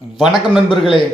வணக்கம் நண்பர்களே.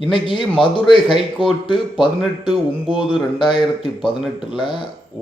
இன்னைக்கு மதுரை ஹைகோர்ட்டு பதினெட்டு ஒம்பது ரெண்டாயிரத்தி பதினெட்டில்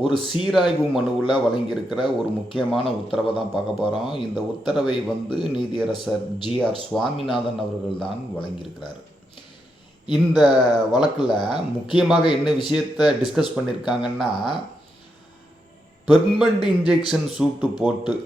ஒரு சீராய்வு மனுவில் வழங்கியிருக்கிற ஒரு முக்கியமான உத்தரவை தான் பார்க்க போகிறோம் இந்த உத்தரவை வந்து நீதியரசர் ஜிஆர் சுவாமிநாதன் அவர்கள் தான் வழங்கியிருக்கிறார். இந்த வழக்கில் முக்கியமாக என்ன விஷயத்தை டிஸ்கஸ் பண்ணியிருக்காங்கன்னா பெர்மனண்ட் இன்ஜெக்ஷன் சூட்டு போட்டு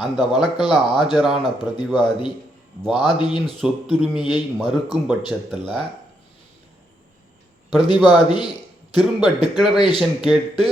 அந்த வழக்கில் ஆஜரான பிரதிவாதி வாதியின் சொத்துரிமையை மறுக்கும் பட்சத்தில் பிரதிவாதி திரும்ப டிக்ளரேஷன் கேட்டு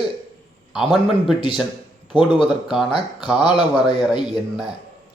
அமெண்ட்மெண்ட் பெட்டிஷன் போடுவதற்கான கால வரையறை என்ன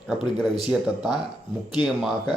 அப்படிங்கிற விஷயத்தை தான் முக்கியமாக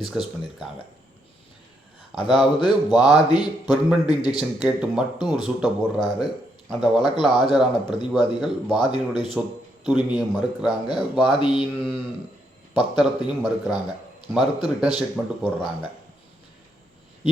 டிஸ்கஸ் பண்ணியிருக்காங்க. அதாவது வாதி பெர்மனண்ட் இன்ஜெக்ஷன் கேட்டு மட்டும் ஒரு சூட்டை போடுறாரு. அந்த வழக்கில் ஆஜரான பிரதிவாதிகள் வாதியினுடைய சொத்துரிமையை மறுக்கிறாங்க. வாதியின் பத்திரத்தையும் மறுக்கிறாங்க. மறுத்து ரிட்டர்ன் ஸ்டேட்மெண்ட்டு போடுறாங்க.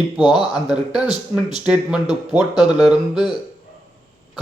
இப்போது அந்த ரிட்டர்ன் ஸ்டேட்மெண்ட்டு போட்டதுலேருந்து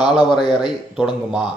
காலவரையறை தொடங்குமா?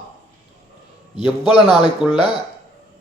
எவ்வளோ நாளைக்குள்ள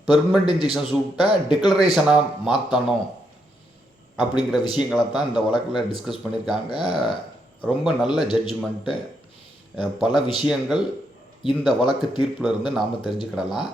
பெர்மனண்ட் இன்ஜெக்ஷன் சூட்டை டிக்ளரேஷனாக மாற்றணும் அப்படிங்கிற விஷயங்களை தான் இந்த வழக்கில் டிஸ்கஸ் பண்ணியிருக்காங்க. ரொம்ப நல்ல ஜட்ஜ்மெண்ட்டு பல விஷயங்கள் இந்த வழக்கு தீர்ப்பிலிருந்து நாம் தெரிஞ்சுக்கிடலாம்.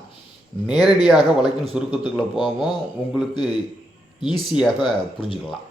நேரடியாக வழக்கின் சுருக்கத்துக்குள்ளே போவோம். உங்களுக்கு ஈஸியாக புரிஞ்சுக்கலாம்.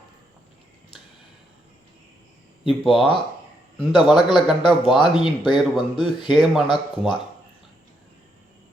இப்போ இந்த வழக்கில் கண்ட வாதியின் பெயர் வந்து ஹேமன குமார்.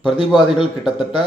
பிரதிவாதிகள் கிட்டத்தட்ட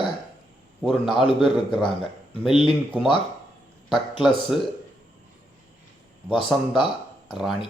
ஒரு நாலு பேர் இருக்கிறாங்க. மெல்லின் குமார் டக்ளஸு வசந்தா ராணி.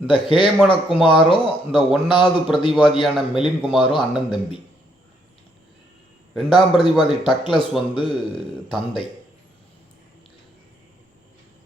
இந்த ஹேமனகுமாரும் இந்த ஒன்றாவது பிரதிவாதியான மெலின்குமாரும் அண்ணன் தம்பி. ரெண்டாம் பிரதிவாதி டக்ளஸ் வந்து தந்தை.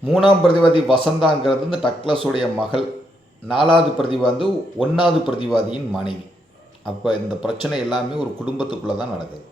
மூணாம் பிரதிவாதி வசந்தாங்கிறது இந்த டக்ளஸுடைய மகள். நாலாவது பிரதிவாதி வந்து ஒன்றாவது பிரதிவாதியின் மனைவி. அப்போ இந்த பிரச்சனை எல்லாமே ஒரு குடும்பத்துக்குள்ளே தான் நடக்குது.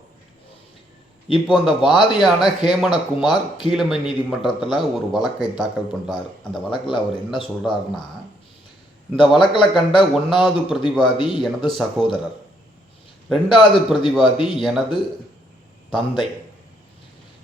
இப்போ அந்த வாதியான ஹேமனகுமார் கீழமை நீதிமன்றத்தில் ஒரு வழக்கை தாக்கல் பண்ணுறார் அந்த வழக்கில் அவர் என்ன சொல்கிறாருன்னா இந்த வழக்கில் கண்ட ஒன்றாவது பிரதிவாதி எனது சகோதரர். ரெண்டாவது பிரதிவாதி எனது தந்தை.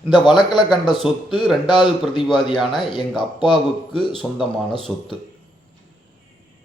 இந்த வழக்கில் கண்ட சொத்து ரெண்டாவது பிரதிவாதியான எங்கள் அப்பாவுக்கு சொந்தமான சொத்து.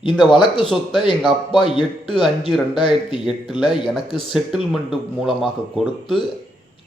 இந்த வழக்கு சொத்தை எங்கள் அப்பா எட்டு அஞ்சு ரெண்டாயிரத்தி எட்டில் எனக்கு செட்டில்மெண்ட்டு மூலமாக கொடுத்து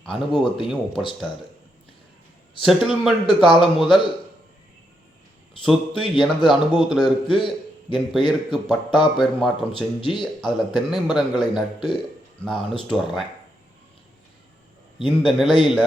அனுபவத்தையும் ஒப்படைச்சிட்டாரு. செட்டில்மெண்ட்டு காலம் முதல் சொத்து எனது அனுபவத்தில் இருக்குது என் பெயருக்கு பட்டா பெயர் மாற்றம் செஞ்சு அதில் தென்னை மரங்களை நட்டு நான் அனுப்பிச்சிட்டு வர்றேன். இந்த நிலையில்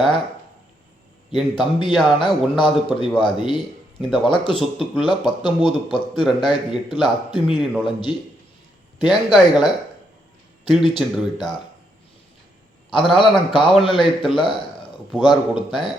என் தம்பியான ஒன்றாவது பிரதிவாதி இந்த வழக்கு சொத்துக்குள்ளே பத்தொம்போது பத்து ரெண்டாயிரத்தி எட்டில் அத்துமீறி நுழைஞ்சி தேங்காய்களை திருடி சென்று விட்டார். அதனால் நான் காவல் நிலையத்தில் புகார் கொடுத்தேன்.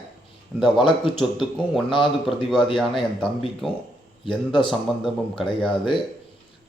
இந்த வழக்கு சொத்துக்கும் ஒன்றாவது பிரதிவாதியான என் தம்பிக்கும் எந்த சம்பந்தமும் கிடையாது.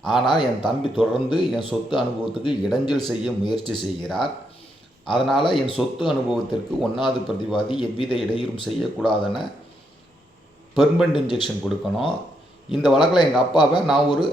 ஆனால் என் தம்பி தொடர்ந்து என் சொத்து அனுபவத்துக்கு இடைஞ்சல் செய்ய முயற்சி செய்கிறார். அதனால் என் சொத்து அனுபவத்திற்கு ஒன்றாவது பிரதிவாதி எவ்வித இடையூறும் செய்யக்கூடாதுன பெர்மனண்ட் இன்ஜெக்ஷன் கொடுக்கணும். இந்த வழக்கில் எங்கள் அப்பாவை நான் ஒரு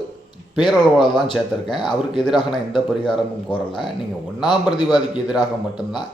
பேரளவில் தான் சேர்த்துருக்கேன். அவருக்கு எதிராக நான் எந்த பரிகாரமும் கோரலை. நீங்கள் ஒன்றாம் பிரதிவாதிக்கு எதிராக மட்டும்தான்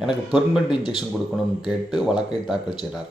எனக்கு பெர்மனண்ட் இன்ஜெக்ஷன் கொடுக்கணும்னு கேட்டு வழக்கை தாக்கல் செய்கிறார்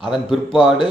அதன் பிற்பாடு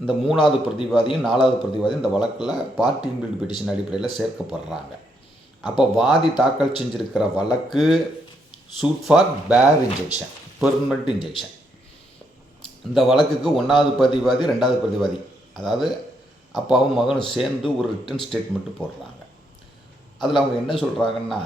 இந்த மூணாவது பிரதிவாதியும் நாலாவது பிரதிவாதியும் இந்த வழக்கில் பார்ட்டி இன்பில்ட் பெட்டிஷன் அடிப்படையில் சேர்க்கப்படுறாங்க. அப்போ வாதி தாக்கல் செஞ்சுருக்கிற வழக்கு suit for bare injunction permanent injunction இந்த வழக்குக்கு ஒன்றாவது பிரதிவாதி ரெண்டாவது பிரதிவாதி அதாவது அப்பாவும் மகனும் சேர்ந்து ஒரு ரிட்டன் ஸ்டேட்மெண்ட்டு போடுறாங்க. அதில் அவங்க என்ன சொல்கிறாங்கன்னா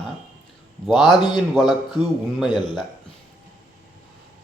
வாதியின் வழக்கு உண்மையல்ல.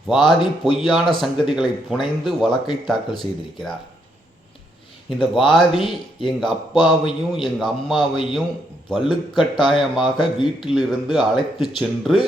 வாதி பொய்யான சங்கதிகளை புனைந்து வழக்கை தாக்கல் செய்திருக்கிறார். இந்த வாதி எங்கள் அப்பாவையும் எங்கள் அம்மாவையும் வலுக்கட்டாயமாக வீட்டிலிருந்து அழைத்து சென்று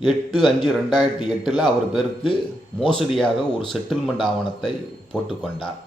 எட்டு அஞ்சு ரெண்டாயிரத்தி எட்டில் அவர் பேருக்கு மோசடியாக ஒரு செட்டில்மெண்ட் ஆவணத்தை போட்டுக்கொண்டார்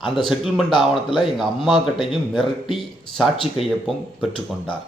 அந்த செட்டில்மெண்ட் ஆவணத்தில் எங்கள் அம்மா கிட்டையும் மிரட்டி சாட்சி கையொப்பம் பெற்றுக்கொண்டார்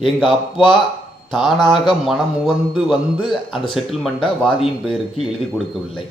எங்கள் அப்பா தானாக மனமுவந்து வந்து அந்த செட்டில்மெண்ட்டை வாதியின் பெயருக்கு எழுதி கொடுக்கவில்லை.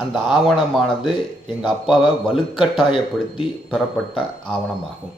அந்த ஆவணமானது எங்கள் அப்பாவை வலுக்கட்டாயப்படுத்தி பெறப்பட்ட ஆவணமாகும்.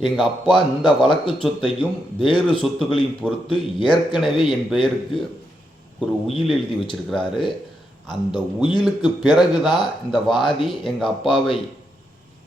எங்கள் அப்பா இந்த வழக்கு சொத்தையும் வேறு சொத்துக்களையும் பொறுத்து ஏற்கனவே என் பெயருக்கு ஒரு உயில் எழுதி வச்சிருக்கிறாரு. அந்த உயிலுக்கு பிறகு தான் இந்த வாதி எங்கள் அப்பாவை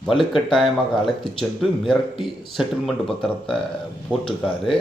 வலுக்கட்டாயமாக அழைத்து சென்று மிரட்டி செட்டில்மெண்ட் பத்திரத்தை போட்டிருக்காரு.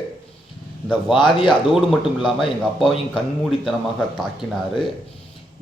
இந்த வாதி அதோடு மட்டும் இல்லாமல் எங்கள் அப்பாவையும் கண்மூடித்தனமாக தாக்கினார்.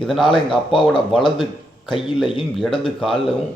இதனால் எங்கள் அப்பாவோட வலது கையிலையும் இடது காலிலும்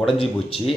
உடஞ்சி போச்சு.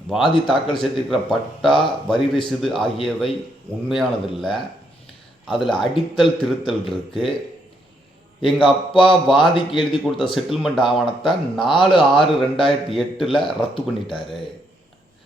வாதி தாக்கல் செய்திருக்கிற பட்டா வரி ரசீது ஆகியவை உண்மையானதில்லை. அதில் அடித்தல் திருத்தல் இருக்குது எங்கள் அப்பா வாதிக்கு எழுதி கொடுத்த செட்டில்மெண்ட் ஆவணத்தை நாலு ஆறு ரெண்டாயிரத்தி எட்டில் ரத்து பண்ணிட்டாரு.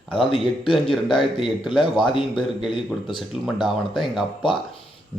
அதாவது எட்டு அஞ்சு ரெண்டாயிரத்தி எட்டில் வாதியின் பேருக்கு எழுதி கொடுத்த செட்டில்மெண்ட் ஆவணத்தை எங்கள் அப்பா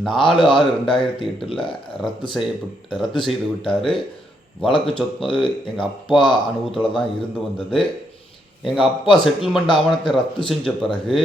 நாலு ஆறு ரெண்டாயிரத்தி எட்டில் ரத்து செய்யப்பட்டு ரத்து செய்து விட்டார் வழக்கு சொத்து எங்கள் அப்பா அனுபவத்தில் தான் இருந்து வந்தது. எங்கள் அப்பா செட்டில்மெண்ட் ஆவணத்தை ரத்து செஞ்ச பிறகு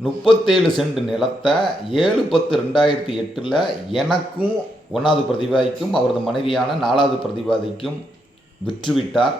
முப்பத்தேழு சென்ட் நிலத்தை ஏழு பத்து ரெண்டாயிரத்தி எட்டில் எனக்கும் ஒன்றாவது பிரதிவாதிக்கும் அவரது மனைவியான நாலாவது பிரதிவாதிக்கும் விற்றுவிட்டார்.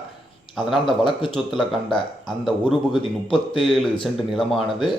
அதனால் அந்த வழக்கு சொத்தில் கண்ட அந்த ஒரு பகுதி முப்பத்தேழு சென்ட் நிலமானது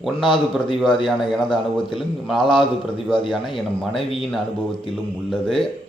ஒன்றாவது பிரதிவாதியான எனது அனுபவத்திலும் நாலாவது பிரதிவாதியான என மனைவியின் அனுபவத்திலும் உள்ளது.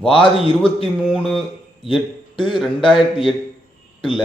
வாதி இருபத்தி மூணு எட்டு ரெண்டாயிரத்தி எட்டில்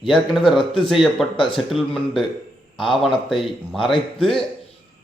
ஏற்கனவே ரத்து செய்யப்பட்ட செட்டில்மெண்ட்டு ஆவணத்தை மறைத்து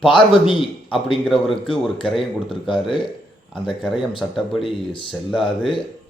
பார்வதி அப்படிங்கிறவருக்கு ஒரு கரையம் கொடுத்துருக்காரு. அந்த கரையம் சட்டப்படி செல்லாது.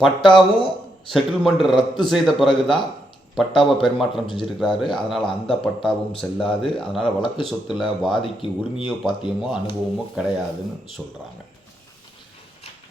பட்டாவும் செட்டில்மெண்ட் ரத்து செய்த பிறகு தான் பட்டாவை பெருமாற்றம் செஞ்சுருக்கிறாரு. அதனால் அந்த பட்டாவும் செல்லாது. அதனால் வழக்கு சொத்தில் வாதிக்கு உரிமையோ பாத்தியமோ அனுபவமோ கிடையாதுன்னு சொல்கிறாங்க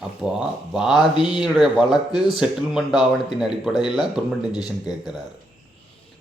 அப்போ வாதியுடைய வழக்கு செட்டில்மெண்ட் ஆவணத்தின் அடிப்படையில் பெர்மனண்ட் இன்ஜெக்ஷன் கேட்குறாரு.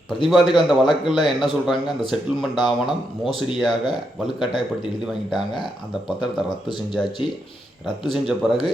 பிரதிவாதிகள் அந்த வழக்கில் என்ன சொல்கிறாங்க அந்த செட்டில்மெண்ட் ஆவணம் மோசடியாக வலுக்கட்டாயப்படுத்தி எழுதி வாங்கிட்டாங்க. அந்த பத்திரத்தை ரத்து செஞ்சாச்சு. ரத்து செஞ்ச பிறகு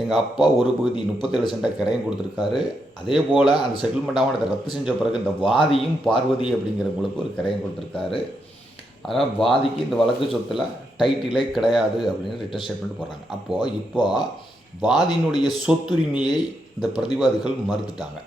எங்கள் அப்பா ஒரு பகுதி முப்பத்தேழு சென்டாக கிரையும் கொடுத்துருக்காரு. அதே போல் அந்த செட்டில்மெண்ட் ஆவணத்தை ரத்து செஞ்ச பிறகு இந்த வாதியும் பார்வதி அப்படிங்கிறவங்களுக்கு ஒரு கிரையும் கொடுத்துருக்காரு. அதனால் வாதிக்கு இந்த வழக்கு சொத்தில் டைட்டிலே கிடையாது அப்படின்னு ரிட்டன் ஸ்டேட்மெண்ட் போடுறாங்க. அப்போது இப்போ வாதியினுடைய சொத்துரிமையை இந்த பிரதிவாதிகள் மறுத்துட்டாங்க.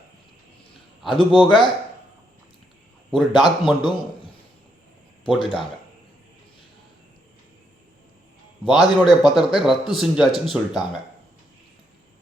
அதுபோக ஒரு டாக்குமெண்ட்டும் போட்டுட்டாங்க. வாதியினுடைய பத்திரத்தை ரத்து செஞ்சாச்சுன்னு சொல்லிட்டாங்க.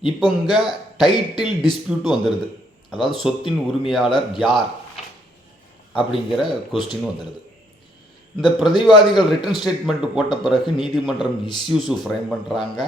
இப்போ இங்கே டைட்டில் டிஸ்பியூட் வந்துடுது அதாவது சொத்தின் உரிமையாளர் யார் அப்படிங்கிற கொஸ்டின் வந்துடுது இந்த பிரதிவாதிகள் ரிட்டன் ஸ்டேட்மெண்ட் போட்ட பிறகு நீதிமன்றம் இஸ்யூஸு ஃப்ரேம் பண்ணுறாங்க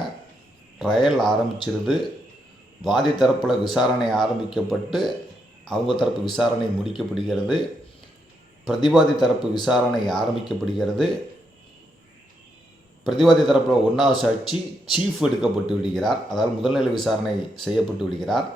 ட்ரையல் ஆரம்பிச்சிருது. வாதி தரப்பில் விசாரணை ஆரம்பிக்கப்பட்டு அவங்க தரப்பு விசாரணை முடிக்கப்படுகிறது. பிரதிவாதி தரப்பு விசாரணை ஆரம்பிக்கப்படுகிறது. பிரதிவாதி தரப்பில் ஒன்றாவது சாட்சி சீஃப் எடுக்கப்பட்டு விடுகிறார். அதாவது முதல்நிலை விசாரணை செய்யப்பட்டு விடுகிறார்.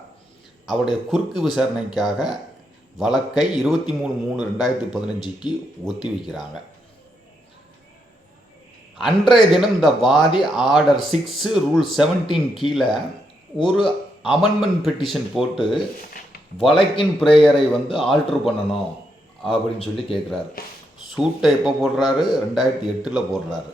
அவருடைய குறுக்கு விசாரணைக்காக வழக்கை இருபத்தி மூணு மூணு ரெண்டாயிரத்தி பதினஞ்சுக்கு ஒத்தி வைக்கிறாங்க. அன்றைய தினம் இந்த வாதி ஆர்டர் சிக்ஸு ரூல் செவன்டீன் கீழே ஒரு அமெண்ட்மெண்ட் பெட்டிஷன் போட்டு வழக்கின் ப்ரேயரை வந்து ஆல்ட்ரு பண்ணணும் அப்படின்னு சொல்லி கேட்குறாரு. சூட்டை எப்போ போடுறாரு? ரெண்டாயிரத்தி எட்டில் போடுறாரு.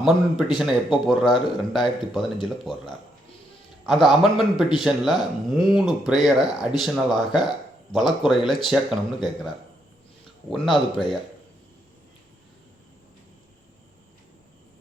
அமெண்ட்மெண்ட் பெட்டிஷனை எப்போ போடுறாரு? ரெண்டாயிரத்தி பதினஞ்சில் போடுறாரு. அந்த அமெண்ட்மெண்ட் பெட்டிஷனில் மூணு ப்ரேயரை அடிஷனலாக வழக்குறையில் சேர்க்கணும்னு கேட்குறாரு ஒன்றாவது ப்ரேயர்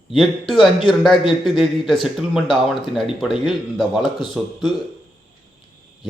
எட்டு அஞ்சு ரெண்டாயிரத்தி எட்டு தேதியிட்ட செட்டில்மெண்ட் ஆவணத்தின் அடிப்படையில் இந்த வழக்கு சொத்து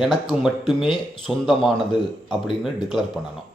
எனக்கு மட்டுமே சொந்தமானது அப்படின்னு டிக்ளேர் பண்ணணும்.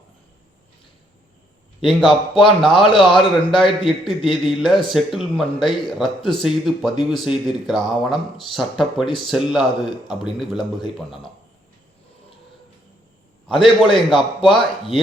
எங்கள் அப்பா நாலு ஆறு ரெண்டாயிரத்தி எட்டு தேதியில் செட்டில்மெண்ட்டை ரத்து செய்து பதிவு செய்திருக்கிற ஆவணம் சட்டப்படி செல்லாது அப்படின்னு விளம்புகை பண்ணணும். அதே போல் எங்கள் அப்பா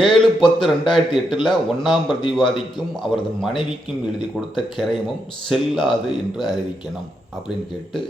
ஏழு பத்து ரெண்டாயிரத்தி எட்டில் ஒன்றாம் பிரதிவாதிக்கும் அவரது மனைவிக்கும் எழுதி கொடுத்த கிரயமும் செல்லாது என்று அறிவிக்கணும் அப்படின்னு கேட்டு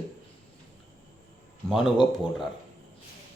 மனுவை போடுறார்.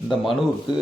இந்த மனுவுக்கு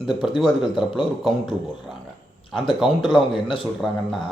இந்த பிரதிவாதிகள் தரப்பில் ஒரு கவுண்ட்ரு போடுறாங்க. அந்த கவுண்டரில் அவங்க என்ன சொல்கிறாங்கன்னா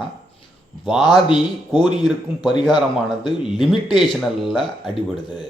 வாதி கோரியிருக்கும் பரிகாரமானது லிமிட்டேஷனில் அடிபடுது.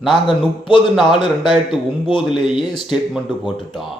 நாங்கள் முப்பது நாலு ரெண்டாயிரத்து ஒம்போதுலேயே ஸ்டேட்மெண்ட்டு போட்டுட்டோம்.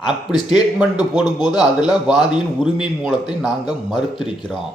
அப்படி ஸ்டேட்மெண்ட்டு போடும்போது அதில் வாதியின் உரிமை மூலத்தை நாங்கள் மறுத்திருக்கிறோம்.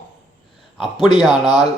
அப்படியானால்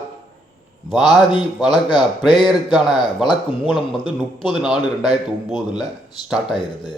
வாதி வழக்க ப்ரேயருக்கான வழக்கு மூலம் வந்து முப்பது நாலு ரெண்டாயிரத்து ஒம்போதில் ஸ்டார்ட் ஆகிருது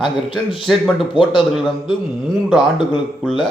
நாங்கள் ரிட்டர்ன் ஸ்டேட்மெண்ட்டு போட்டதுலேருந்து மூன்று ஆண்டுகளுக்குள்ள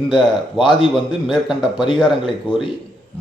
இந்த வாதி வந்து மேற்கண்ட பரிகாரங்களை கோரி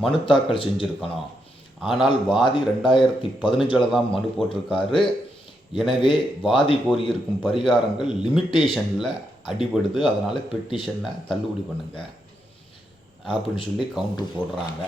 மனு தாக்கல் செஞ்சுருக்கணும். ஆனால் வாதி ரெண்டாயிரத்தி பதினஞ்சில் தான் மனு போட்டிருக்காரு. எனவே வாதி கோரியிருக்கும் பரிகாரங்கள் லிமிட்டேஷனில் அடிபடுது. அதனால் பெட்டிஷனை தள்ளுபடி பண்ணுங்க. அப்படின்னு சொல்லி கவுண்டர் போடுறாங்க.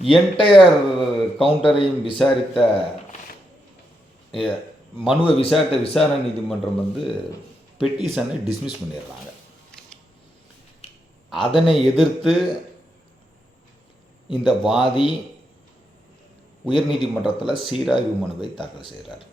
என்டையர் கவுண்டரையும் விசாரித்த மனுவை விசாரித்த விசாரணை நீதிமன்றம் வந்து பெட்டிஷனை டிஸ்மிஸ் பண்ணிடுறாங்க. அதனை எதிர்த்து இந்த வாதி உயர்நீதிமன்றத்தில் சீராய்வு மனுவை தாக்கல் செய்கிறார்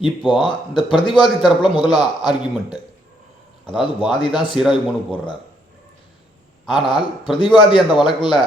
இப்போ இந்த பிரதிவாதி தரப்பில் முதல்ல ஆர்கியூமெண்ட்டு அதாவது வாதி தான் சீராய்வு மனு போடுறார். ஆனால் பிரதிவாதி அந்த வழக்கில்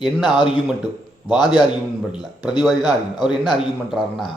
என்ன ஆர்கியூமெண்ட்டு வாதி ஆர்கியூமெண்ட் பண்ணல பிரதிவாதி தான் ஆர்கியூமெண்ட் அவர் என்ன ஆர்கியூமெண்ட் பண்ணுறாருன்னா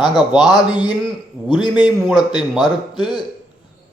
நாங்கள் வாதியின் உரிமை மூலத்தை மறுத்து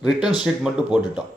ரிட்டர்ன் ஸ்டேட்மெண்ட்டு போட்டுட்டோம்.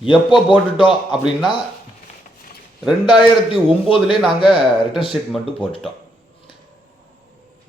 எப்போ போட்டுட்டோம் அப்படின்னா ரெண்டாயிரத்தி ஒம்போதுலேயே நாங்கள் ரிட்டன் ஸ்டேட்மெண்ட்டு போட்டுட்டோம்.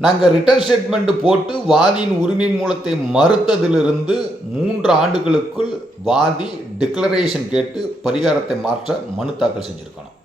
நாங்கள் ரிட்டர்ன் ஸ்டேட்மெண்ட்டு போட்டு வாதியின் உரிமை மூலத்தை மறுத்ததிலிருந்து மூன்று ஆண்டுகளுக்குள் வாதி டிக்ளரேஷன் கேட்டு பரிகாரத்தை மாற்ற மனு தாக்கல் செஞ்சுருக்கணும்.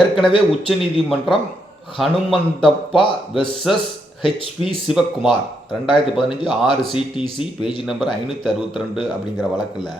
ஏற்கனவே உச்சநீதிமன்றம் ஹனுமந்தப்பா வெர்சஸ் ஹெச்பி சிவக்குமார் ரெண்டாயிரத்தி பதினஞ்சு ஆறு சிடிசி பேஜ் நம்பர் ஐநூற்றி அறுபத்தி ரெண்டு அப்படிங்கிற வழக்கில்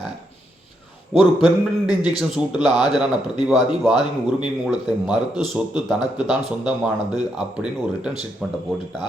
ஒரு பெர்மனண்ட் இன்ஜெக்ஷன் சூட்டில் ஆஜரான பிரதிவாதி வாதின் உரிமை மூலத்தை மறுத்து சொத்து தனக்கு தான் சொந்தமானது அப்படின்னு ஒரு ரிட்டர்ன் ஸ்டேட்மெண்ட்டை போட்டுட்டா.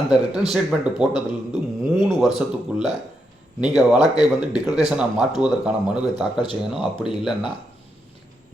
அந்த ரிட்டர்ன் ஸ்டேட்மெண்ட்டு போட்டதுலேருந்து மூணு வருஷத்துக்குள்ளே நீங்கள் வழக்கை வந்து டிக்ளரேஷனாக மாற்றுவதற்கான மனுவை தாக்கல் செய்யணும். அப்படி இல்லைன்னா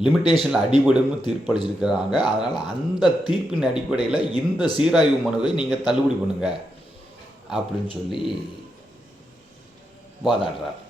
லிமிட்டேஷனில் அடிபடும்னு தீர்ப்பளிச்சிருக்கிறாங்க. அதனால் அந்த தீர்ப்பின் அடிப்படையில் இந்த சீராய்வு மனுவை நீங்கள் தள்ளுபடி பண்ணுங்கள் அப்படின்னு சொல்லி வாதாடுறார்.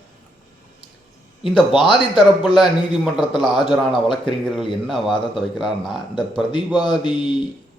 இந்த வாதி தரப்பில் நீதிமன்றத்தில் ஆஜரான வழக்கறிஞர்கள் என்ன வாதத்தை வைக்கிறாருன்னா இந்த பிரதிவாதி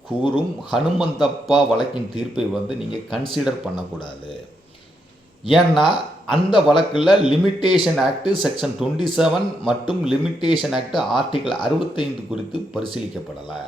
கூறும் ஹனுமந்தப்பா வழக்கின் தீர்ப்பை வந்து நீங்கள் கன்சிடர் பண்ணக்கூடாது. ஏன்னா அந்த வழக்கில் limitation act section twenty seven மற்றும் லிமிட்டேஷன் ஆக்ட் ஆர்டிகல் அறுபத்தைந்து குறித்து பரிசீலிக்கப்படலை.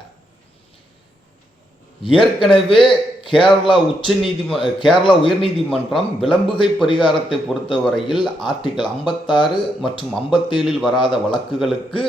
ஏற்கனவே கேரளா உச்ச நீதிம கேரளா உயர்நீதிமன்றம் விளம்புகை பரிகாரத்தை பொறுத்தவரையில் ஆர்டிகல் ஐம்பத்தாறு மற்றும் ஐம்பத்தேழில் வராத வழக்குகளுக்கு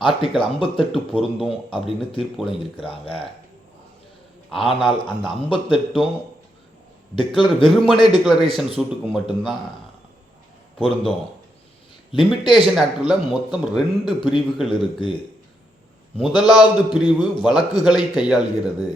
ஆர்டிகல் ஐம்பத்தெட்டு பொருந்தும் அப்படின்னு தீர்ப்பு வழங்கியிருக்கிறாங்க. ஆனால் அந்த ஐம்பத்தெட்டும் டிக்ளர் வெறுமனே டிக்ளரேஷன் சூட்டுக்கு மட்டும்தான் பொருந்தும். லிமிட்டேஷன் ஆக்டில் மொத்தம் ரெண்டு பிரிவுகள் இருக்குது முதலாவது பிரிவு வழக்குகளை கையாள்கிறது.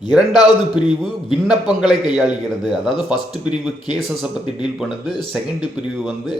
இரண்டாவது பிரிவு விண்ணப்பங்களை கையாளுகிறது. அதாவது ஃபஸ்ட்டு பிரிவு கேசஸை பற்றி டீல் பண்ணுது. செகண்ட் பிரிவு வந்து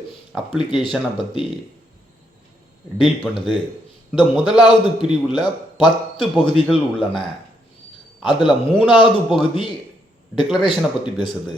அப்ளிகேஷனை பற்றி டீல் பண்ணுது. இந்த முதலாவது பிரிவில் பத்து பகுதிகள் உள்ளன. அதில் மூணாவது பகுதி டிக்ளரேஷனை பற்றி பேசுது.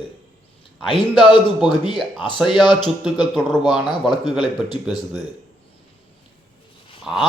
ஐந்தாவது பகுதி அசையா சொத்துக்கள் தொடர்பான வழக்குகளை பற்றி பேசுது.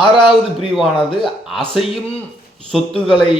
ஆறாவது பிரிவானது அசையும் சொத்துக்களை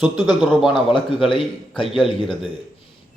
சொத்துக்கள் தொடர்பான வழக்குகளை கையாள்கிறது.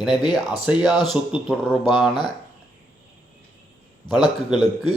எனவே அசையா சொத்து தொடர்பான வழக்குகளுக்கு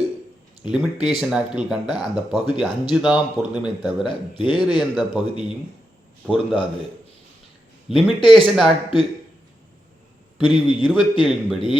லிமிட்டேஷன் ஆக்டில் கண்ட அந்த பகுதி அஞ்சு தான் பொருந்துமே தவிர வேறு எந்த பகுதியும் பொருந்தாது. லிமிட்டேஷன் ஆக்டு பிரிவு இருபத்தி ஏழின்படி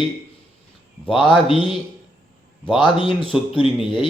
வாதி வாதியின் சொத்துரிமையை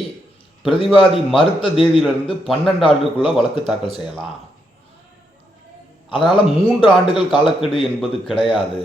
பிரதிவாதி மறுத்த தேதியிலிருந்து பன்னெண்டு ஆண்டுக்குள்ளே வழக்கு தாக்கல் செய்யலாம். அதனால் மூன்று ஆண்டுகள் காலக்கெடு என்பது கிடையாது.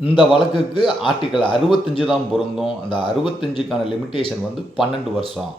இந்த வழக்குக்கு ஆர்டிக்கல் அறுபத்தஞ்சு தான் பொருந்தும். அந்த அறுபத்தஞ்சுக்கான லிமிட்டேஷன் வந்து பன்னெண்டு வருஷம்.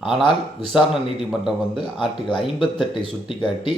ஆனால் விசாரணை நீதிமன்றம் வந்து ஆர்டிக்கல் ஐம்பத்தெட்டை சுட்டி காட்டி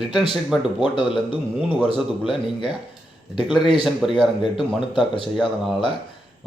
ரிட்டர்ன் ஸ்டேட்மெண்ட் போட்டதுலேருந்து மூணு வருஷத்துக்குள்ளே நீங்கள் டிக்ளரேஷன் பரிகாரம் கேட்டு மனு தாக்கல் செய்யாதனால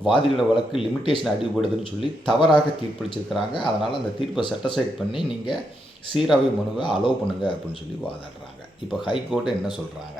வாதிகளோட வழக்கு லிமிட்டேஷன் அடிபடுதுன்னு சொல்லி தவறாக தீர்ப்பளிச்சிருக்கிறாங்க. அதனால் அந்த தீர்ப்பை செட்டசைட் பண்ணி நீங்கள் சீராவை மனுவை அலோவ் பண்ணுங்கள் அப்படின்னு சொல்லி வாதாடுறாங்க. இப்போ ஹைகோர்ட்டு என்ன சொல்கிறாங்க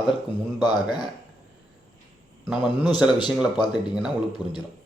அதற்கு முன்பாக நம்ம இன்னும் சில விஷயங்களை பார்த்துட்டிங்கன்னா உங்களுக்கு புரிஞ்சிடும்.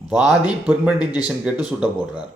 வாதி பெர்மனன்ட் இன்ஜெக்ஷன் கேட்டு சுட்ட போடுறார்.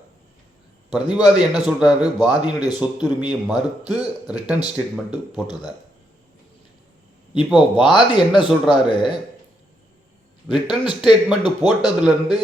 பிரதிவாதி என்ன சொல்கிறாரு வாதியினுடைய சொத்துரிமையை மறுத்து ரிட்டர்ன் ஸ்டேட்மெண்ட்டு போட்டிருந்தார். இப்போ வாதி என்ன சொல்கிறாரு ரிட்டர்ன் ஸ்டேட்மெண்ட் போட்டதுலேருந்து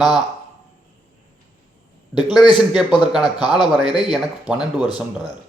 நான் டிக்ளரேஷன் கேட்பதற்கான கால வரையறை எனக்கு பன்னெண்டு வருஷம்ன்றாரு.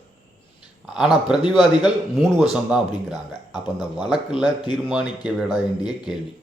ஆனால் பிரதிவாதிகள் மூணு வருஷம்தான் அப்படிங்கிறாங்க. அப்போ அந்த வழக்கில் தீர்மானிக்க விட வேண்டிய கேள்வி.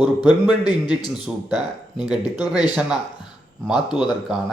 ஒரு பெர்மனண்ட் இன்ஜெக்ஷன் சூட்டை நீங்கள் டிக்ளரேஷனாக மாற்றுவதற்கான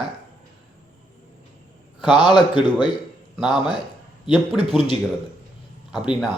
காலக்கெடுவை நாம் எப்படி புரிஞ்சுக்கிறது? அப்படின்னா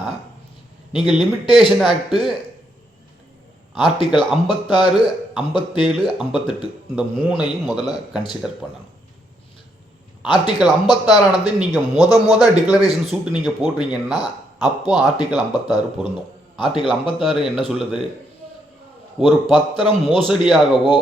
நீங்கள் லிமிட்டேஷன் ஆக்ட்டு ஆர்டிக்கல் ஐம்பத்தாறு ஐம்பத்தேழு ஐம்பத்தெட்டு இந்த மூணையும் முதல்ல கன்சிடர் பண்ணணும். ஆர்டிக்கல் ஐம்பத்தாறானது நீங்கள் முத முத டிக்ளரேஷன் சூட்டு நீங்கள் போடுறீங்கன்னா அப்போது ஆர்டிக்கல் ஐம்பத்தாறு பொருந்தும். ஆர்டிக்கல் ஐம்பத்தாறு என்ன சொல்லுது? ஒரு பத்திரம் மோசடியாகவோ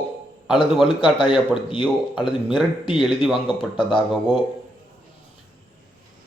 அல்லது வலுக்காட்டாயப்படுத்தியோ அல்லது மிரட்டி எழுதி வாங்கப்பட்டதாகவோ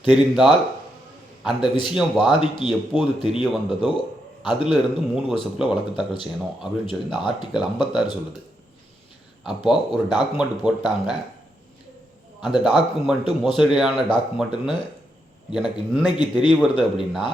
தெரிந்தால் அந்த விஷயம் வாதிக்கு எப்போது தெரிய வந்ததோ அதிலிருந்து மூணு வருஷத்துக்குள்ளே வழக்கு தாக்கல் செய்யணும் அப்படின்னு சொல்லி இந்த ஆர்டிக்கல் ஐம்பத்தாறு சொல்லுது. அப்போ ஒரு டாக்குமெண்ட் போட்டாங்க. அந்த டாக்குமெண்ட்டு மோசடியான டாக்குமெண்ட்டுன்னு எனக்கு இன்றைக்கி தெரிய வருது அப்படின்னா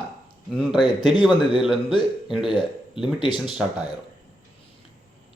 இன்றைய தெரிய வந்ததுலேருந்து என்னுடைய லிமிட்டேஷன் ஸ்டார்ட் ஆகிரும்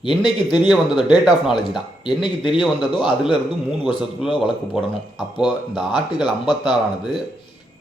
என்னைக்கு தெரிய வந்ததோ டேட் ஆஃப் நாலேஜ் தான். என்னைக்கு தெரிய வந்ததோ அதிலிருந்து மூணு வருஷத்துக்குள்ளே வழக்கு போடணும். அப்போது இந்த ஆர்டிகல் ஐம்பத்தாறானது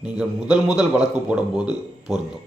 நீங்கள் முதல் முதல் வழக்கு போடும்போது பொருந்தும்.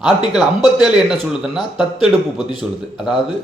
ஆர்டிக்கல் ஐம்பத்தேழு என்ன சொல்லுதுன்னா தத்தெடுப்பு பற்றி சொல்லுது. அதாவது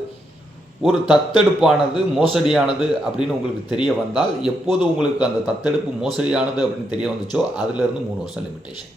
ஒரு தத்தெடுப்பானது மோசடியானது அப்படின்னு உங்களுக்கு தெரிய வந்தால் எப்போது உங்களுக்கு அந்த தத்தெடுப்பு மோசடியானது அப்படின்னு தெரிய வந்துச்சோ அதிலிருந்து மூணு வருஷம் லிமிட்டேஷன்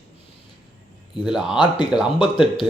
இதில் ஆர்டிக்கல் ஐம்பத்தெட்டு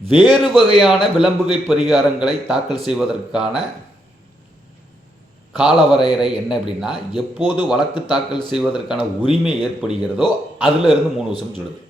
வேறு வகையான விளம்புகை பரிகாரங்களை தாக்கல் செய்வதற்கான காலவரையறை என்ன அப்படின்னா எப்போது வழக்கு தாக்கல் செய்வதற்கான உரிமை ஏற்படுகிறதோ அதில் இருந்து மூணு வருஷம் சொல்லுது.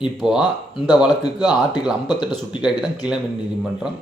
இப்போ இந்த வழக்குக்கு ஆர்டிகல் ஐம்பத்தெட்டை சுட்டிக்காட்டி தான் கிழமை நீதிமன்றம்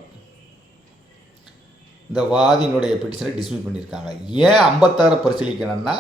இந்த வாதியினுடைய பெட்டிஷனை டிஸ்மிஸ் பண்ணியிருக்காங்க. ஏன் ஐம்பத்தாறு பரிசீலிக்கணும்னா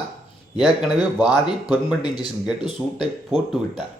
ஏற்கனவே வாதி பெர்மனன்ட் இன்ஜெக்ஷன் கேட்டு சூட்டை போட்டு விட்டார்.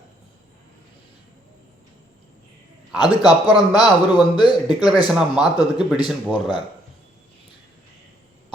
அதுக்கப்புறம் தான் அவர் வந்து டிக்ளரேஷனாக மாற்றதுக்கு பெடிஷன் போடுறார்.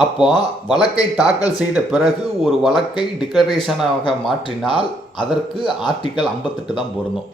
அப்போ வழக்கை தாக்கல் செய்த பிறகு ஒரு வழக்கை டிக்ளரேஷனாக மாற்றினால் அதற்கு ஆர்டிக்கல் ஐம்பத்தெட்டு தான் பொருந்தும்.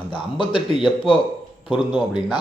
அந்த ஐம்பத்தெட்டு எப்போ பொருந்தும் அப்படின்னா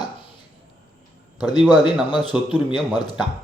பிரதிவாதி நம்ம சொத்துரிமையை மறுத்துட்டான்.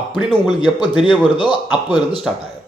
அப்படின்னு உங்களுக்கு எப்போ தெரிய வருதோ அப்போ இருந்து ஸ்டார்ட் ஆகிடும்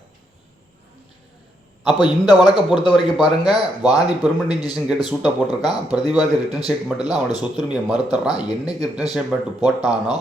அப்போ இந்த வழக்கை பொறுத்த வரைக்கும் பாருங்கள் வாதி பெர்மனன்ட் இன்ஜெக்ஷன் கேட்டு சூட்டை போட்டிருக்கான். பிரதிவாதி ரிட்டர்ன் ஸ்டேட்மெண்ட்டில் அவனோட சொத்துரிமையை மறுத்துறான் என்னைக்கு ரிட்டர்ன் ஸ்டேட்மெண்ட் போட்டானோ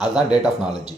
அதுதான் டேட் ஆஃப் நாலேஜ்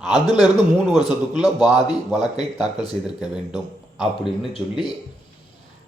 அதிலிருந்து மூணு வருஷத்துக்குள்ளே வாதி வழக்கை தாக்கல் செய்திருக்க வேண்டும் அப்படின்னு சொல்லி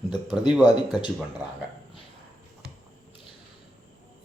இந்த பிரதிவாதி கட்சி பண்ணுறாங்க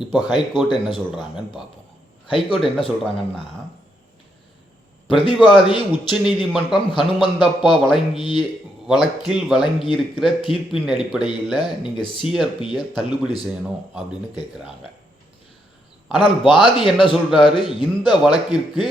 இப்போ ஹைகோர்ட் என்ன சொல்கிறாங்கன்னு பார்ப்போம். ஹைகோர்ட் என்ன சொல்கிறாங்கன்னா பிரதிவாதி உச்சநீதிமன்றம் ஹனுமந்தப்பா வழங்கிய வழக்கில் வழங்கியிருக்கிற தீர்ப்பின் அடிப்படையில் நீங்கள் சிஆர்பியை தள்ளுபடி செய்யணும் அப்படின்னு கேட்குறாங்க ஆனால் வாதி என்ன சொல்கிறாரு இந்த வழக்கிற்கு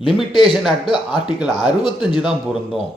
லிமிட்டேஷன் ஆக்டு ஆர்டிக்கல் அறுபத்தஞ்சு தான் பொருந்தும்.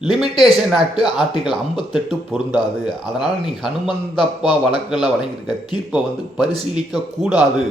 லிமிட்டேஷன் ஆக்டு ஆர்டிக்கல் ஐம்பத்தெட்டு பொருந்தாது. அதனால் நீ ஹனுமந்தப்பா வழக்கில் வழங்கியிருக்க தீர்ப்பை வந்து பரிசீலிக்க கூடாது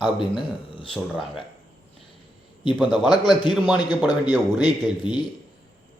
அப்படின்னு சொல்கிறாங்க இப்போ இந்த வழக்கில் தீர்மானிக்கப்பட வேண்டிய ஒரே கேள்வி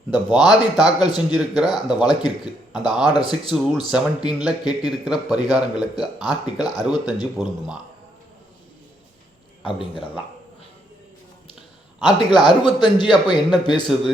இந்த வாதி தாக்கல் செஞ்சிருக்கிற அந்த வழக்கிற்கு அந்த ஆர்டர் சிக்ஸ் ரூல் செவன்டீனில் கேட்டிருக்கிற பரிகாரங்களுக்கு ஆர்டிக்கல் அறுபத்தஞ்சு பொருந்துமா? அப்படிங்கிறது தான் ஆர்டிக்கல் அறுபத்தஞ்சு அப்போ என்ன பேசுது?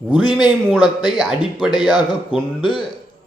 உரிமை மூலத்தை அடிப்படையாக கொண்டு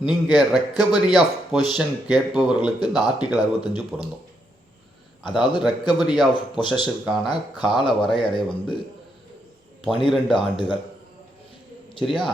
நீங்கள் ரெக்கவரி ஆஃப் பொசிஷன் கேட்பவர்களுக்கு இந்த ஆர்டிக்கல் அறுபத்தஞ்சு பொருந்தும். அதாவது ரெக்கவரி ஆஃப் பொசஷனுக்கான கால வரையறை வந்து பனிரெண்டு ஆண்டுகள். சரியா?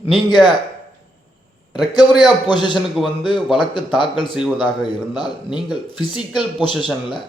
நீங்கள் ரெக்கவரி ஆஃப் பொசிஷனுக்கு வந்து வழக்கு தாக்கல் செய்வதாக இருந்தால் நீங்கள் ஃபிசிக்கல் பொசிஷனில்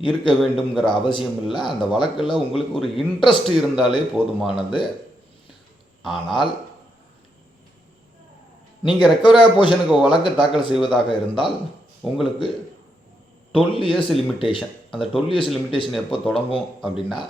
இருக்க வேண்டுங்கிற அவசியம் இல்லை. அந்த வழக்கில் உங்களுக்கு ஒரு இன்ட்ரெஸ்ட் இருந்தாலே போதுமானது. ஆனால் நீங்கள் ரெக்கவரி ஆஃப் பொசிஷனுக்கு வழக்கு தாக்கல் செய்வதாக இருந்தால் உங்களுக்கு டுவெல் இயர்ஸ் லிமிட்டேஷன் அந்த டுவெல் இயர்ஸ் லிமிட்டேஷன் எப்போ தொடங்கும் அப்படின்னா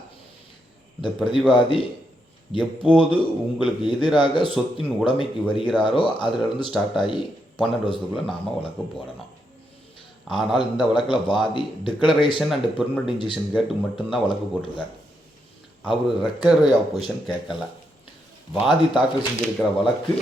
இந்த பிரதிவாதி எப்போது உங்களுக்கு எதிராக சொத்தின் உடைமைக்கு வருகிறாரோ அதிலிருந்து ஸ்டார்ட் ஆகி பன்னெண்டு வருஷத்துக்குள்ளே நாம் வழக்கு போடணும். ஆனால் இந்த வழக்கில் வாதி டிக்ளரேஷன் அண்ட் பெர்மனன்ட் இன்ஜெக்ஷன் கேட்டு மட்டும்தான் வழக்கு போட்டிருக்கார். அவர் ரெக்கவரி ஆஃப் பொசிஷன் கேட்கல. வாதி தாக்கல் செஞ்சிருக்கிற வழக்கு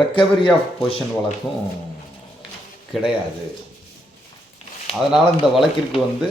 ரெக்கவரி ஆஃப் பொசிஷன் வழக்கும் கிடையாது. அதனால் இந்த வழக்கிற்கு வந்து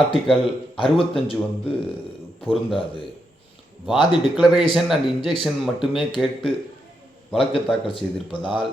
ஆர்டிக்கல் அறுபத்தஞ்சு வந்து பொருந்தாது. வாதி டிக்ளரேஷன் அண்ட் இன்ஜெக்ஷன் மட்டுமே கேட்டு வழக்கு தாக்கல் செய்திருப்பதால்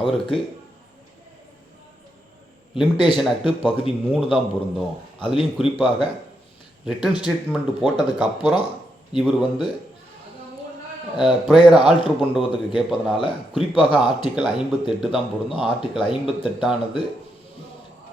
அவருக்கு லிமிட்டேஷன் ஆக்ட் பகுதி மூணு தான் பொருந்தும். அதுலேயும் குறிப்பாக ரிட்டன் ஸ்டேட்மெண்ட் போட்டதுக்கப்புறம் இவர் வந்து ப்ரேயரை ஆல்ட்ரு பண்ணுறதுக்கு கேட்பதனால குறிப்பாக ஆர்டிக்கல் ஐம்பத்தெட்டு தான் பொருந்தும். ஆர்டிக்கல் ஐம்பத்தெட்டானது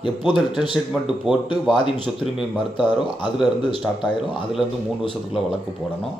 எப்போது ரிட்டர்ன் ஸ்டேட்மெண்ட்டு போட்டு வாதியின் சொத்துரிமை மறுத்தாரோ அதுலேருந்து ஸ்டார்ட் ஆயிரும். அதுலேருந்து மூணு வருஷத்துக்குள்ளே வழக்கு போடணும்.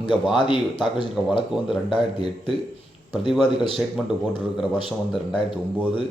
இங்கே வாதி தாக்கல் செஞ்ச வழக்கு வந்து ரெண்டாயிரத்தி எட்டு. பிரதிவாதிகள் ஸ்டேட்மெண்ட்டு போட்டிருக்கிற வருஷம் வந்து ரெண்டாயிரத்தி ஒம்பது.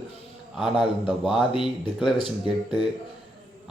ஆனால் இந்த வாதி டிக்ளரேஷன் கேட்டு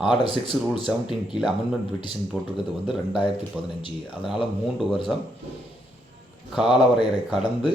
ஆர்டர் சிக்ஸ் ரூல் செவன்டீன் கீழே அமெண்ட்மெண்ட் பெட்டிஷன் போட்டிருக்கிறது வந்து ரெண்டாயிரத்தி பதினஞ்சு. அதனால் மூன்று வருஷம் காலவரையறை கடந்து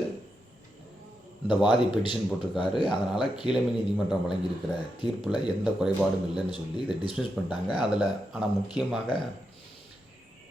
இந்த வாதி பெட்டிஷன் போட்டிருக்காரு. அதனால் கீழமை நீதிமன்றம் வழங்கியிருக்கிற தீர்ப்பில் எந்த குறைபாடும் இல்லைன்னு சொல்லி இதை டிஸ்மிஸ் பண்ணிட்டாங்க. அதில் ஆனால் முக்கியமாக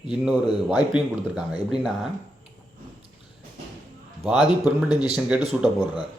இன்னொரு வாய்ப்பையும் கொடுத்துருக்காங்க. எப்படின்னா வாதி பெர்மனண்ட் இன்ஜெக்ஷன் கேட்டு சூட்டை போடுறார்.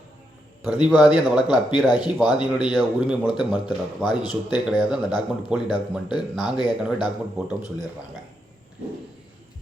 பிரதிவாதி அந்த வழக்கில் அப்பீர் ஆகி வாதியினுடைய உரிமை மூலத்தை மறுத்துறார். வாதிக்கு சொத்தே கிடையாது. அந்த டாக்குமெண்ட் போலி டாக்குமெண்ட்டு நாங்கள் ஏற்கனவே டாக்குமெண்ட் போட்டோம்னு சொல்லிடுறாங்க.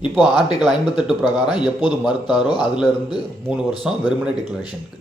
இப்போ ஆர்டிக்கல் ஐம்பத்தெட்டு பிரகாரம் எப்போது மறுத்தாரோ அதிலிருந்து மூணு வருஷம் வெறுமனே டிக்ளரேஷனுக்கு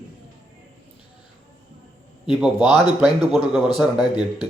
இப்போ வாதி பிளைண்ட்டு போட்டிருக்கிற வருஷம் ரெண்டாயிரத்தி எட்டு.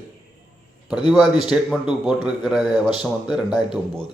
பிரதிவாதி ஸ்டேட்மெண்ட்டு போட்டிருக்கிற வருஷம் வந்து ரெண்டாயிரத்தி ஒம்பது.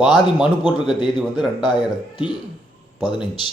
வாதி மனு போட்டிருக்க தேதி வந்து ரெண்டாயிரத்தி பதினஞ்சு.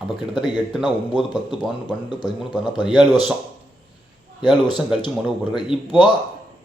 அப்போ கிட்டத்தட்ட எட்டுனா ஒம்பது பத்து பன்னெண்டு பன்னெண்டு பதிமூணு பதினாலு பதினேழு ஏழு வருஷம். ஏழு வருஷம் கழித்து மனு போட்டிருக்க. இப்போது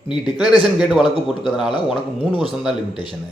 நீ டிக்ளரேஷன் கேட்டு வழக்கு போட்டிருக்கிறதுனால உனக்கு மூணு வருஷம் தான் லிமிட்டேஷனு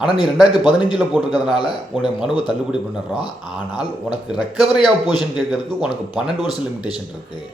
ஆனால் நீ ரெண்டாயிரத்தி பதினஞ்சில் போட்டிருக்கிறதுனால உன்னுடைய மனுவை தள்ளுபடி பண்ணிடுறோம் ஆனால் உனக்கு ரெக்கவரி ஆஃப் பொசிஷன் கேட்கறதுக்கு உனக்கு பன்னெண்டு வருஷம் லிமிட்டேஷன் இருக்குது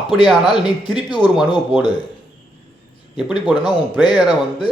அப்படியானால் நீ திருப்பி ஒரு மனுவை போடு. எப்படி போடுனா உன் ப்ரேயரை வந்து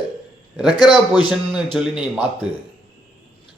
ரெக்கரா பொசிஷன்னு சொல்லி நீ மாற்று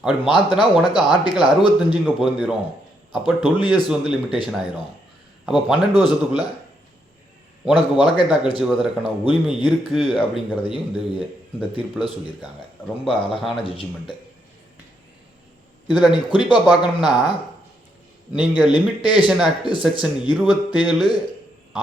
அப்படி மாற்றினா உனக்கு ஆர்டிக்கல் அறுபத்தஞ்சு இங்கே பொருந்திரும். அப்போ டுவெல் இயர்ஸ் வந்து லிமிட்டேஷன் ஆயிரும். அப்போ பன்னெண்டு வருஷத்துக்குள்ளே உனக்கு வழக்கை தாக்கல் செய்வதற்கான உரிமை இருக்குது அப்படிங்கிறதையும் இந்த இந்த தீர்ப்பில் சொல்லியிருக்காங்க. ரொம்ப அழகான ஜட்ஜ்மெண்ட்டு இதில் நீங்கள் குறிப்பாக பார்க்கணும்னா நீங்கள் லிமிட்டேஷன் ஆக்ட் செக்ஷன் இருபத்தேழு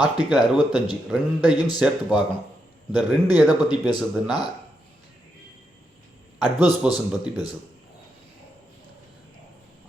ஆர்டிக்கல் அறுபத்தஞ்சு ரெண்டையும் சேர்த்து பார்க்கணும். இந்த ரெண்டு எதை பற்றி பேசுதுன்னா அட்வர்ஸ் பர்சன் பற்றி பேசுது.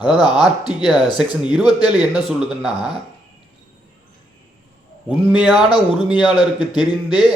அதாவது ஆர்டிக செக்ஷன் இருபத்தேழு என்ன சொல்லுதுன்னா உண்மையான உரிமையாளருக்கு தெரிந்தே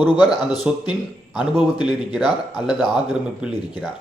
ஒருவர் அந்த சொத்தின் அனுபவத்தில் இருக்கிறார் அல்லது ஆக்கிரமிப்பில் இருக்கிறார்.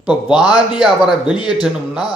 இப்போ வாதி அவரை வெளியேற்றணும்னா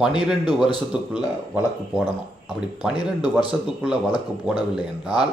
பனிரெண்டு வருஷத்துக்குள்ளே வழக்கு போடணும். அப்படி பனிரெண்டு வருஷத்துக்குள்ளே வழக்கு போடவில்லை என்றால்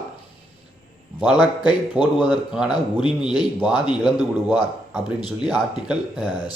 வழக்கை போடுவதற்கான உரிமையை வாதி இழந்து விடுவார் அப்படின்னு சொல்லி ஆர்டிக்கல்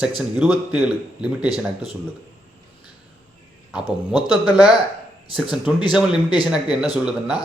செக்ஷன் இருபத்தேழு லிமிட்டேஷன் ஆக்ட் சொல்லுது. அப்போ மொத்தத்தில் section twenty seven limitation act என்ன சொல்லுதுன்னா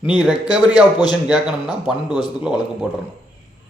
நீ ரெக்கவரி ஆஃப் போர்ஷன் கேட்கணும்னா பன்னெண்டு வருஷத்துக்குள்ளே வழக்கு போட்டுறணும்.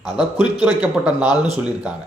அதான் குறித்துரைக்கப்பட்ட நாள்னு சொல்லியிருக்காங்க.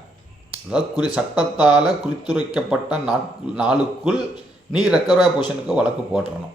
அதாவது குறி சட்டத்தால் குறித்துரைக்கப்பட்ட நாட் நாளுக்குள் நீ ரெக்கவரி ஆஃப் போர்ஷனுக்கு வழக்கு போட்டுறணும்.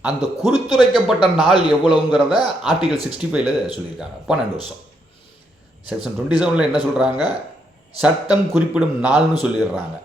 அந்த குறித்துரைக்கப்பட்ட நாள் எவ்வளவுங்கிறத ஆர்டிகல் சிக்ஸ்டி ஃபைவ்ல சொல்லியிருக்காங்க. பன்னெண்டு வருஷம். செக்ஷன் டுவெண்ட்டி செவனில் என்ன சொல்கிறாங்க சட்டம் குறிப்பிடும் நாள்னு சொல்லிடுறாங்க.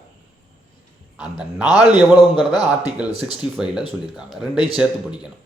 அந்த நாள் எவ்வளவுங்கிறத ஆர்டிக்கல் சிக்ஸ்டி ஃபைவ்ல சொல்லியிருக்காங்க. ரெண்டையும் சேர்த்து படிக்கணும்.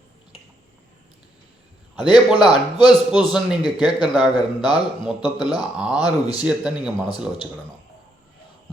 அதே போல் அட்வர்ஸ் பொசிஷன் நீங்கள் கேட்குறதாக இருந்தால் மொத்தத்தில் ஆறு விஷயத்தை நீங்கள் மனசில் வச்சுக்கிடணும்.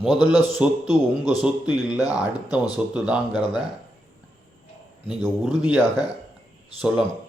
முதல்ல சொத்து உங்கள் சொத்து இல்லை அடுத்தவன் சொத்து தாங்கிறத நீங்கள் உறுதியாக சொல்லணும்.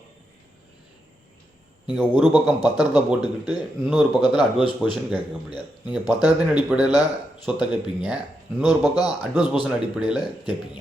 நீங்கள் ஒரு பக்கம் பத்திரத்தை போட்டுக்கிட்டு இன்னொரு பக்கத்தில் அட்வைஸ் பொசிஷன் கேட்க முடியாது. நீங்கள் பத்திரத்தின் அடிப்படையில் சொத்தை கேட்பீங்க இன்னொரு பக்கம் அட்வைஸ் பொசிஷன் அடிப்படையில் கேட்பீங்க.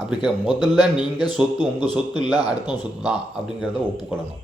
அப்படி கே முதல்ல நீங்கள் சொத்து உங்கள் சொத்து இல்லை அடுத்தவங்க சொத்து தான் அப்படிங்கிறத ஒப்புக்கொள்ளணும்.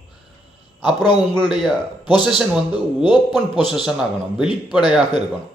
அப்புறம் உங்களுடைய பொசிஷன் வந்து ஓப்பன் பொசிஷன் ஆகணும் வெளிப்படையாக இருக்கணும்.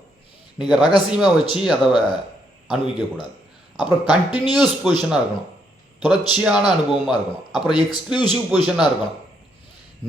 நீங்கள் ரகசியமாக வச்சு அதை அனுபவிக்கக்கூடாது அப்புறம் கண்டினியூஸ் பொசிஷனாக இருக்கணும். தொடர்ச்சியான அனுபவமாக இருக்கணும். அப்புறம் எக்ஸ்க்ளூசிவ் பொசிஷனாக இருக்கணும்.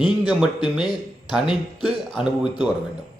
நீங்கள் மட்டுமே தனித்து அனுபவித்து வர வேண்டும்.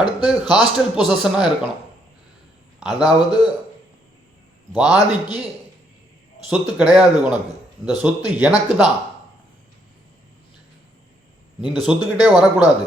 அடுத்து ஹாஸ்டல் பொசஷனாக இருக்கணும். அதாவது வாதிக்கு சொத்து கிடையாது உனக்கு. இந்த சொத்து எனக்கு தான். நீ இந்த சொத்துக்கிட்டே வரக்கூடாது.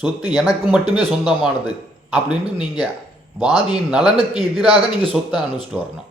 சொத்து எனக்கு மட்டுமே சொந்தமானது அப்படின்னு நீங்கள் வாதியின் நலனுக்கு எதிராக நீங்கள் சொத்தை அனுப்பிச்சிட்டு வரணும்.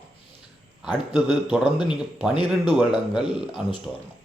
அடுத்தது தொடர்ந்து நீங்கள் பனிரெண்டு வருடங்கள் அனுப்பிச்சிட்டு வரணும்.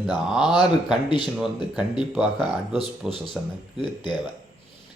இந்த ஆறு கண்டிஷன் வந்து கண்டிப்பாக அட்வர்ஸ் பொசிஷனுக்கு தேவை.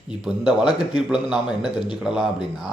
இப்போ இந்த வழக்கு தீர்ப்புலேருந்து நாம் என்ன தெரிஞ்சுக்கிடலாம் அப்படின்னா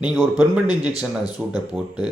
நீங்கள் ஒரு பெர்மனண்ட் இன்ஜெக்ஷன் சூட்டை போட்டு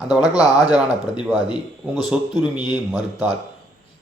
அந்த வழக்கில் ஆஜரான பிரதிவாதி உங்கள் சொத்துரிமையை மறுத்தால்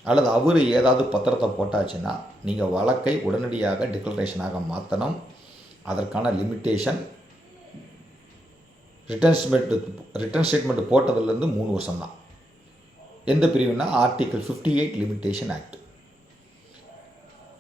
அல்லது அவர் ஏதாவது பத்திரத்தை போட்டாச்சுன்னா நீங்கள் வழக்கை உடனடியாக டிக்ளரேஷனாக மாற்றணும் அதற்கான limitation return statement return statement போட்டதுலேருந்து மூணு வருஷம் தான் எந்த பிரிவுனா article fifty eight limitation act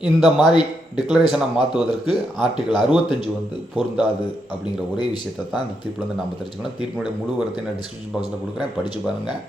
இந்த மாதிரி டிக்ளரேஷனை மாற்றுவதற்கு ஆர்டிகல் அறுபத்தஞ்சு வந்து பொருந்தாது அப்படிங்கிற ஒரே விஷயத்தை தான் இந்த தீர்ப்புலேருந்து நம்ம தெரிஞ்சுக்கணும். தீர்ப்பினுடைய முழு வரத்தை நான் டிஸ்கிரிப்ஷன் பாக்ஸில் கொடுக்குறேன். படித்து பாருங்கள்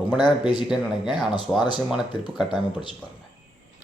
ரொம்ப நேரம் பேசிட்டேன்னு நினைக்கிறேன். ஆனால் சுவாரஸ்யமான தீர்ப்பு கட்டாயமாக படித்து பாருங்கள்